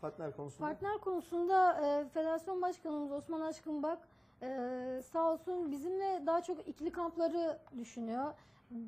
partner konusunda? Partner konusunda e, Federasyon Başkanımız Osman Aşkınbak e, sağ olsun bizimle daha çok ikili kampları düşünüyor.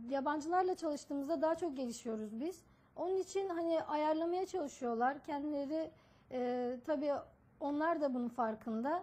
Yabancılarla çalıştığımızda daha çok gelişiyoruz biz. Onun için hani ayarlamaya çalışıyorlar. Kendileri e, tabii onlar da bunun farkında.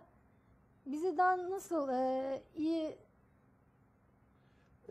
Bizi daha nasıl e, iyi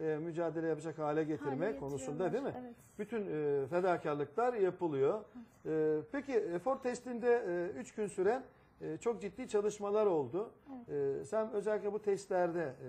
E, mücadele yapacak hale getirme konusunda değil mi? Evet. Bütün e, fedakarlıklar yapılıyor. E, peki efor testinde 3 gün süren e, çok ciddi çalışmalar oldu. E, sen özellikle bu testlerde e,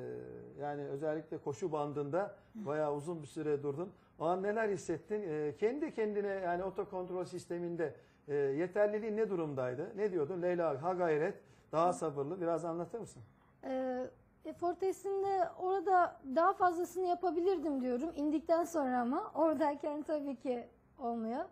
yani özellikle koşu bandında bayağı uzun bir süre durdun. O an neler hissettin? E, kendi kendine yani otokontrol sisteminde e, yeterliliğin ne durumdaydı? Ne diyordun? Leyla ha gayret, daha sabırlı. Biraz anlatır mısın? Ee, efor testinde orada daha fazlasını yapabilirdim diyorum. İndikten sonra ama oradayken tabii ki olmuyor.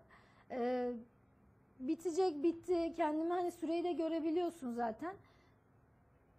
Ee, bitecek bitti. Kendimi hani süreyi de görebiliyorsun zaten.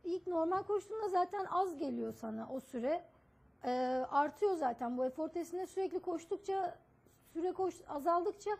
İlk normal koştuğunda zaten az geliyor sana o süre. Ee, artıyor zaten bu efor testinde sürekli koştukça süre koş azaldıkça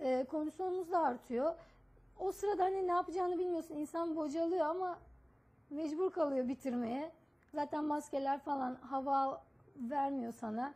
e, kondisyonumuz da artıyor. O sırada hani ne yapacağını bilmiyorsun. İnsan bocalıyor ama mecbur kalıyor bitirmeye. Zaten maskeler falan hava vermiyor sana.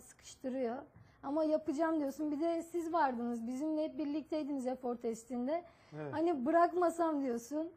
Sıkıştırıyor. Ama yapacağım diyorsun. Bir de siz vardınız. Bizimle hep birlikteydiniz efor testinde. Evet. Hani bırakmasam diyorsun.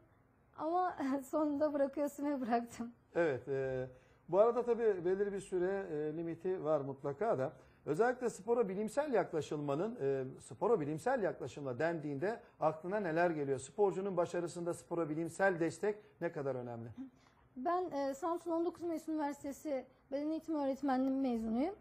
Ama sonunda bırakıyorsun ve bıraktım. Evet. e, bu arada tabii belirli bir süre e, limiti var mutlaka da. Özellikle spora bilimsel yaklaşılmanın, e, spora bilimsel yaklaşımla dendiğinde aklına neler geliyor? Sporcunun başarısında spora bilimsel destek ne kadar önemli? Ben e, Samsun 19 Mayıs Üniversitesi Beden Eğitimi Öğretmenliği mezunuyum.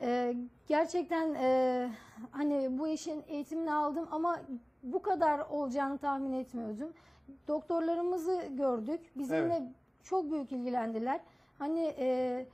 E, gerçekten e, hani bu işin eğitimini aldım ama bu kadar olacağını tahmin etmiyordum. Doktorlarımızı gördük. Bizimle Evet. çok büyük ilgilendiler. Hani e,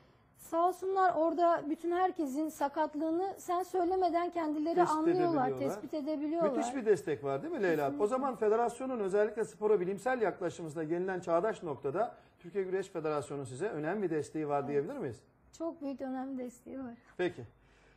sağ olsunlar orada bütün herkesin sakatlığını sen söylemeden kendileri Tespit anlıyorlar, edebiliyorlar. tespit edebiliyorlar. Müthiş bir destek var değil mi Leyla? O zaman federasyonun özellikle spora bilimsel yaklaşımında gelinen çağdaş noktada Türkiye Güreş Federasyonu size önemli bir desteği var diyebilir miyiz? Çok büyük önemli desteği var. Peki.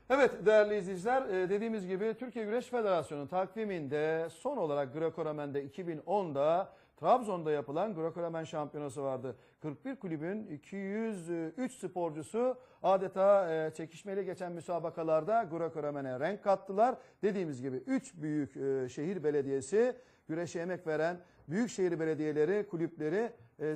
Evet değerli izleyiciler e, dediğimiz gibi Türkiye Güreş Federasyonu takviminde son olarak Greco-Romen'de 2010'da Trabzon'da yapılan Greco-Romen şampiyonası vardı. 41 kulübün 203 sporcusu adeta e, çekişmeli geçen müsabakalarda Greco-Romen'e renk kattılar. Dediğimiz gibi 3 büyük e, şehir belediyesi güreşe emek veren büyükşehir belediyeleri, kulüpleri e,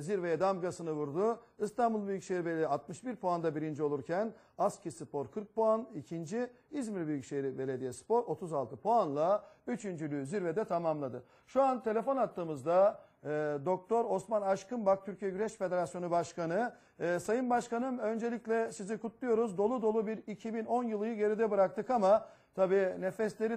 zirveye damgasını vurdu. İstanbul Büyükşehir Belediye 61 puanda birinci olurken Aski Spor 40 puan ikinci, İzmir Büyükşehir Belediye Spor 36 puanla üçüncülüğü zirvede tamamladı. Şu an telefon attığımızda e, Doktor Osman Aşkınbak Türkiye Güreş Federasyonu Başkanı. E, Sayın Başkanım öncelikle sizi kutluyoruz. Dolu dolu bir 2010 yılı geride bıraktık ama tabii nefesleri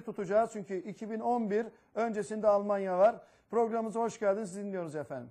tutacağız çünkü 2011 öncesinde Almanya var. Programımıza hoş geldiniz. Sizi dinliyoruz efendim.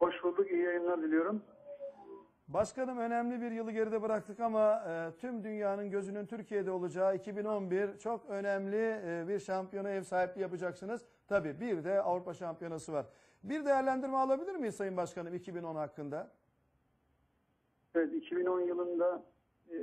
Hoş bulduk, iyi yayınlar diliyorum. Başkanım önemli bir yılı geride bıraktık ama e, tüm dünyanın gözünün Türkiye'de olacağı 2011 çok önemli e, bir şampiyona ev sahipliği yapacaksınız. Tabii bir de Avrupa Şampiyonası var. Bir değerlendirme alabilir miyiz Sayın Başkanım 2010 hakkında? Evet, 2010 yılında e,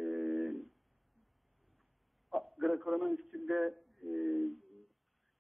Greco-Roman stilde e,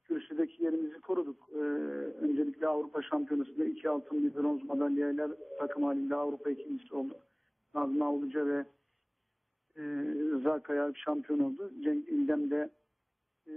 kürsüdeki yerimizi koruduk. E, öncelikle Avrupa Şampiyonası'nda iki altın bir bronz madalyayla takım halinde Avrupa ikincisi olduk. Nazım Avluca ve e, Rıza Kaya şampiyon oldu. Cenk İldem de e,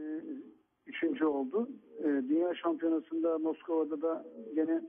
üçüncü oldu. E, Dünya Şampiyonası'nda Moskova'da da gene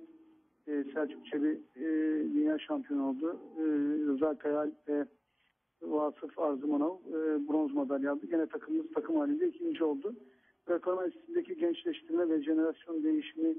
e, Selçuk Çebi e, dünya şampiyonu oldu. E, Rıza Kayal ve Vasıf Arzumanov e, bronz madalya aldı. Gene takımımız takım halinde ikinci oldu. Reforma üstündeki gençleştirme ve jenerasyon değişimi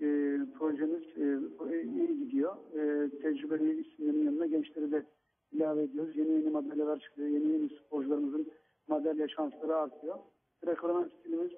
e, projemiz e, iyi gidiyor. E, tecrübeli isimlerin yanına gençleri de ilave ediyoruz. Yeni yeni madalyalar çıkıyor. Yeni yeni sporcularımızın madalya şansları artıyor. Reforma stilimiz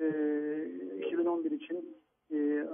e, 2011 için e,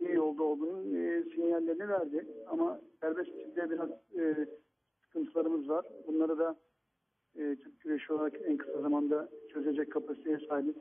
iyi yolda olduğunun e, sinyallerini verdi. Ama serbest stilde biraz e, Bunları da e, Türk güreşi olarak en kısa zamanda çözecek kapasiteye sahip.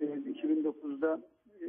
E, 2009'da e,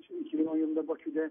işte 2010 yılında Bakü'de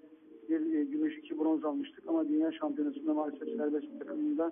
bir e, gümüş iki bronz almıştık ama dünya şampiyonasında maalesef serbest takımında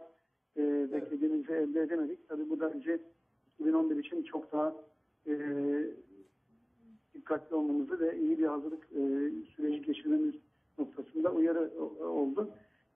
e, beklediğimizi elde edemedik. Tabii bu da bence 2011 için çok daha e, dikkatli olmamızı ve iyi bir hazırlık e, süreci geçirmemiz noktasında uyarı oldu.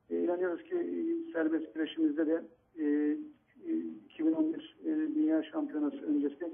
E, inanıyoruz ki e, serbest güreşimizde de e, 2011 e, Dünya Şampiyonası öncesi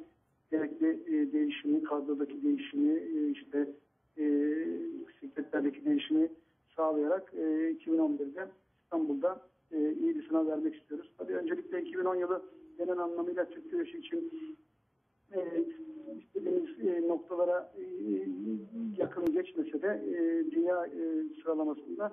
gerekli e, değişimi, kadrodaki değişimi, e, işte bisikletlerdeki değişimi sağlayarak e, 2011'de İstanbul'da iyi bir sınav vermek istiyoruz. Tabii öncelikle 2010 yılı genel anlamıyla Türk güreşi için istediğimiz noktalara yakın geçmese de dünya sıralamasında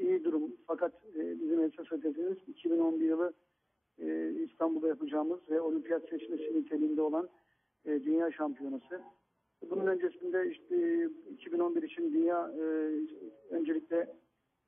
iyi durum. Fakat bizim esas hedefimiz 2011 yılı e, İstanbul'da yapacağımız ve olimpiyat seçmesi niteliğinde olan e, dünya şampiyonası. Bunun öncesinde işte 2011 için dünya e, öncelikle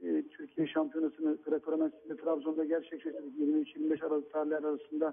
e, Türkiye şampiyonasını Greco-Romen stilinde Trabzon'da gerçekleştirdik. 23-25 Aralık tarihler arasında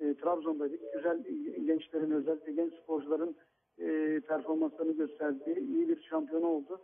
e, Trabzon'daydık. Güzel e, gençlerin özellikle genç sporcuların e, performanslarını gösterdiği iyi bir şampiyonu oldu.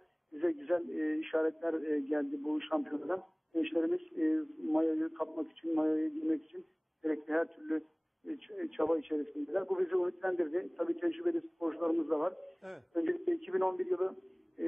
E, işaretler e, geldi bu şampiyonadan. Gençlerimiz e, mayoyu kapmak için, mayoyu giymek için gerekli her türlü e, ç- çaba içerisindeler. Bu bizi ümitlendirdi. Tabii tecrübeli sporcularımız da var. Evet. Öncelikle 2011 yılı e,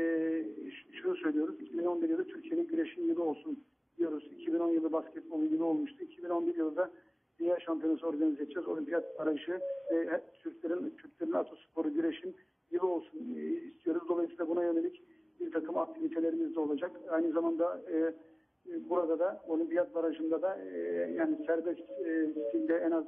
şunu söylüyoruz. 2011 yılı Türkiye'nin güreşin yılı olsun diyoruz. 2010 yılı basketbolun yılı olmuştu. 2011 yılında Dünya Şampiyonası organize edeceğiz. Olimpiyat barajı ve Türklerin, Türklerin atosporu güreşin yılı olsun e, istiyoruz. Dolayısıyla buna yönelik bir takım aktivitelerimiz de olacak. Aynı zamanda e, e, burada da olimpiyat barajında da e, yani serbest e, stilde en az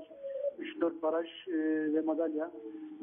3-4 baraj e, ve madalya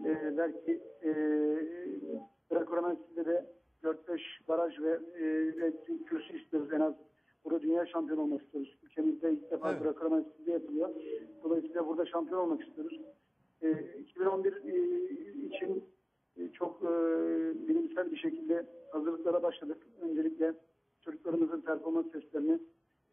e, belki e, Greco-Romen stilde de 4-5 baraj ve, e, ve kürsü istiyoruz en az. Burada dünya şampiyonu olmak istiyoruz. Ülkemizde ilk defa Evet. Greco-Romen stilde yapılıyor. Dolayısıyla burada şampiyon olmak istiyoruz. E, 2011 e, için e, çok e, bilimsel bir şekilde hazırlıklara başladık. Öncelikle çocuklarımızın performans testlerini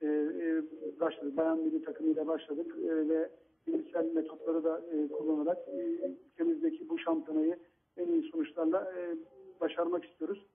e, e, başladık. Bayan milli takımıyla başladık e, ve bilimsel metotları da e, kullanarak e, ülkemizdeki bu şampiyonayı en iyi sonuçlarla e, başarmak istiyoruz.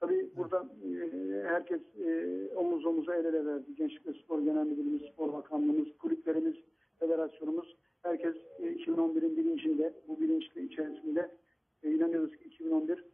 Tabii burada e, herkes e, omuz omuza el ele verdi. Gençlik ve Spor Genel Müdürlüğümüz, Spor Bakanlığımız, kulüplerimiz, federasyonumuz. Herkes e, 2011'in bilincinde, bu bilinçli içerisinde e, inanıyoruz ki 2011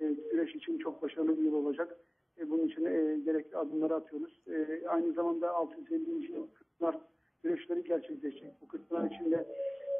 e, güreş için çok başarılı bir yıl olacak. E, bunun için e, gerekli adımları atıyoruz. E, aynı zamanda 650. yıl Kırkpınar güreşleri gerçekleşecek. Bu Kırkpınar için de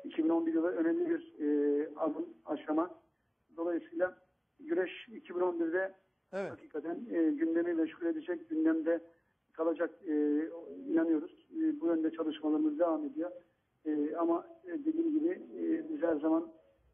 2011 yılı önemli bir e, adım, aşama. Dolayısıyla güreş 2011'de Evet. hakikaten e, gündemi meşgul edecek, gündemde kalacak e, inanıyoruz. E, bu yönde çalışmalarımız devam ediyor. E, ama e, dediğim gibi e, biz her zaman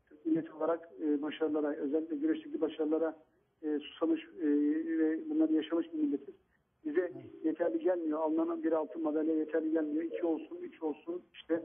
Türk milleti olarak e, başarılara, özellikle güreşteki başarılara e, susamış e, ve bunları yaşamış bir milletiz. Bize yeterli gelmiyor. Alınan bir altın madalya yeterli gelmiyor. İki olsun, üç olsun, işte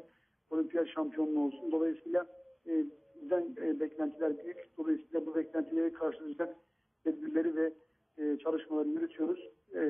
olimpiyat şampiyonluğu olsun. Dolayısıyla e, bizden e, beklentiler büyük. Dolayısıyla bu beklentileri karşılayacak tedbirleri ve e, çalışmaları yürütüyoruz. E,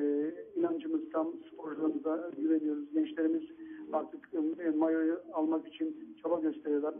inancımız tam, sporcularımıza güveniyoruz. Gençlerimiz artık e, mayoyu almak için çaba gösteriyorlar.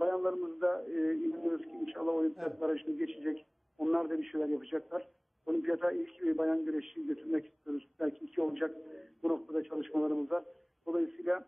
Bayanlarımız da e, inanıyoruz ki inşallah olimpiyat Evet. geçecek. Onlar da bir şeyler yapacaklar. Olimpiyata ilk bir bayan güreşçi götürmek istiyoruz. Belki iki olacak bu noktada çalışmalarımız var. Dolayısıyla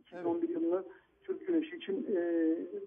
2011 yılını Türk güreşi için e,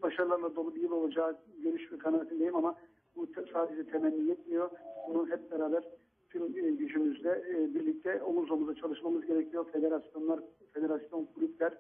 başarılarla dolu bir yıl olacağı görüş ve kanaatindeyim ama bu sadece temenni yetmiyor. Bunu hep beraber tüm e, gücümüzle e, birlikte omuz omuza çalışmamız gerekiyor. Federasyonlar, federasyon kulüpler,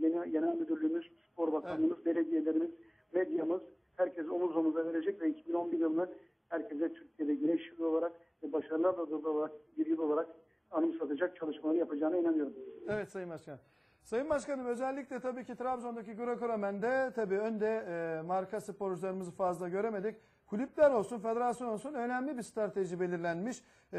genel, genel müdürlüğümüz, spor bakanlığımız, belediyelerimiz, medyamız herkes omuz omuza verecek ve 2011 yılını herkese Türkiye'de güreş yılı olarak ve başarılarla dolu olarak bir yıl olarak anımsatacak çalışmaları yapacağına inanıyorum. Evet Sayın Başkan. Sayın Başkanım özellikle tabii ki Trabzon'daki Greco-Romen'de tabii önde e, marka sporcularımızı fazla göremedik. Kulüpler olsun, federasyon olsun önemli bir strateji belirlenmiş. E,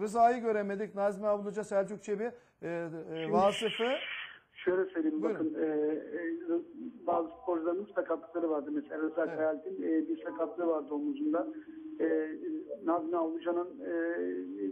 Rıza'yı göremedik. Nazmi Avluca, Selçuk Çebi, e, e, Vasıf'ı. Şöyle söyleyeyim Buyurun. bakın e, e, bazı sporcularımız sakatlıkları vardı. Mesela Rıza Evet. Kayalp'in e, bir sakatlığı vardı omuzunda. E, Nazmi Avluca'nın e,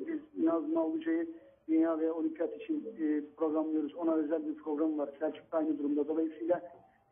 biz Nazmi Avluca'yı Dünya ve Olimpiyat için e, programlıyoruz. Ona özel bir program var. Selçuk aynı durumda. Dolayısıyla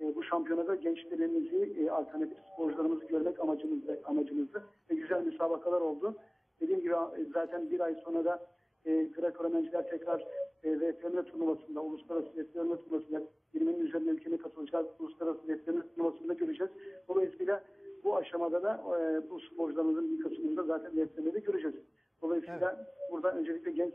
e, bu şampiyonada gençlerimizi, e, alternatif sporcularımızı görmek amacımızda, amacımızdı. Ve güzel müsabakalar oldu. Dediğim gibi e, zaten bir ay sonra da e, Greco-Romenciler tekrar e, VTM turnuvasında, uluslararası VTM turnuvasında 20'nin üzerinde ülkenin katılacağı uluslararası VTM turnuvasında göreceğiz. Dolayısıyla bu aşamada da e, bu sporcularımızın bir kısmını da zaten derslerinde göreceğiz. Dolayısıyla burada öncelikle genç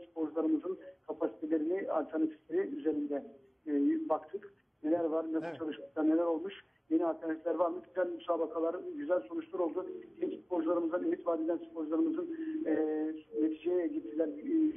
sporcularımızın kapasitelerini, alternatifleri üzerinde e, baktık. Neler var, nasıl Evet. çalışmışlar, neler olmuş, yeni alternatifler var mı? Güzel müsabakalar, güzel sonuçlar oldu. Genç sporcularımızdan, ümit vadeden sporcularımızın e, neticeye gittiler. E,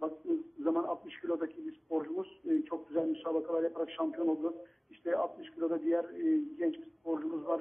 baktığımız zaman 60 kilodaki bir sporcumuz e, çok güzel müsabakalar yaparak şampiyon oldu. İşte 60 kiloda diğer e, genç bir sporcumuz var.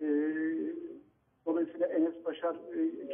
E, dolayısıyla Enes Başar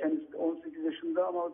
kendisi de 18 yaşında ama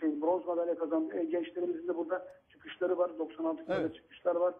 şey, bronz madalya kazandı. E, gençlerimizin de burada çıkışları var. 96 kiloda Evet. çıkışlar var.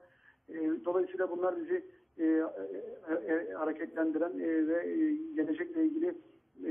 E, dolayısıyla bunlar bizi e, e, hareketlendiren ve gelecekle ilgili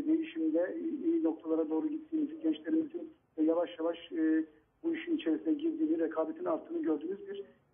değişimde iyi noktalara doğru gittiğimizi, gençlerimizin yavaş yavaş bu işin içerisine girdiğini, rekabetin arttığını gördüğümüz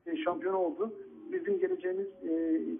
bir şampiyon oldu. Bizim geleceğimiz,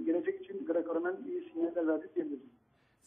gelecek için Greco-Romen iyi sinyaller verdi diyebiliriz.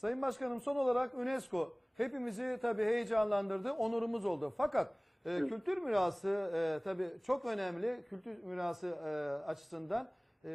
Sayın Başkanım son olarak UNESCO hepimizi tabii heyecanlandırdı, onurumuz oldu. Fakat e, Evet. kültür mirası e, tabii çok önemli kültür mirası e, açısından. E,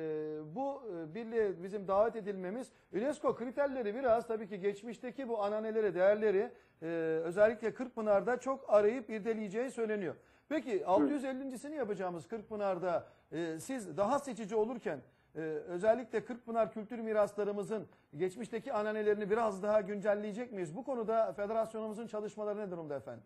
bu e, birliğe bizim davet edilmemiz UNESCO kriterleri biraz tabii ki geçmişteki bu ananeleri, değerleri e, özellikle Kırkpınar'da çok arayıp irdeleyeceği söyleniyor. Peki 650.sini yapacağımız Kırkpınar'da e, siz daha seçici olurken ee, özellikle Kırkpınar kültür miraslarımızın geçmişteki ananelerini biraz daha güncelleyecek miyiz? Bu konuda federasyonumuzun çalışmaları ne durumda efendim?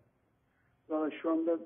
Valla şu anda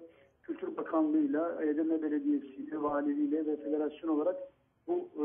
Kültür Bakanlığı'yla, Edirne Belediyesi'yle, valiliğiyle ve federasyon olarak bu e,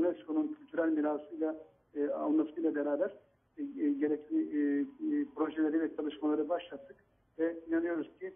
UNESCO'nun kültürel mirasıyla e, almasıyla beraber e, e, gerekli e, e, projeleri ve çalışmaları başlattık. Ve inanıyoruz ki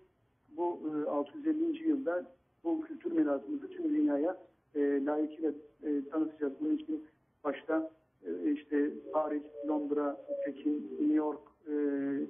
bu e, 650. yılda bu kültür mirasımızı tüm dünyaya e, layıkıyla e, tanıtacağız. Bunun için başta e, işte Paris, Londra, Pekin, New York, e,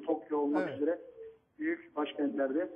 Tokyo olmak Evet. üzere büyük başkentlerde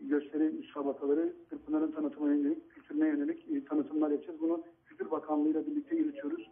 gösteri müsabakaları, Kırkpınar'ın tanıtımına yönelik, kültürüne yönelik e, tanıtımlar yapacağız. Bunu Kültür Bakanlığı'yla birlikte yürütüyoruz.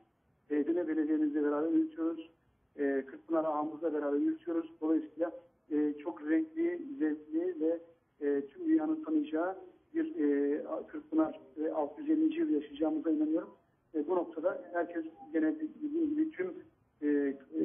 Edirne Belediye'mizle beraber yürütüyoruz. E, Kırkpınar ağımızla beraber yürütüyoruz. Dolayısıyla e, çok renkli, zevkli ve e, tüm dünyanın tanıyacağı bir e, Kırkpınar ve 650. yıl yaşayacağımıza inanıyorum. E, bu noktada herkes gene dediğim gibi tüm e, e,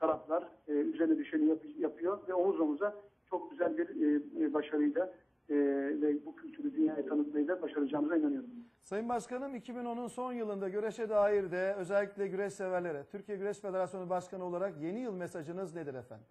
taraflar e, üzerine düşeni yap- yapıyor ve omuz omuza çok güzel bir e, e, başarıyla e, ve bu kültürü dünyaya tanıtmayı da başaracağımıza inanıyorum. Sayın Başkanım 2010'un son yılında güreşe dair de özellikle güreş severlere Türkiye Güreş Federasyonu Başkanı olarak yeni yıl mesajınız nedir efendim?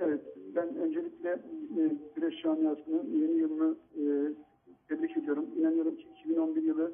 Evet, ben öncelikle e, güreş camiasının yeni yılını e, tebrik ediyorum. İnanıyorum ki 2011 yılı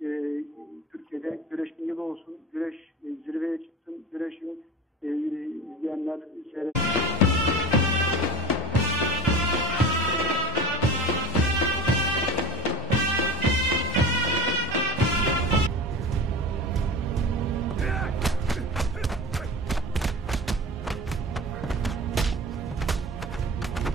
e, Türkiye'de güreşin yılı olsun, güreş e, zirveye çıksın, güreşin e, izleyenler seyredin.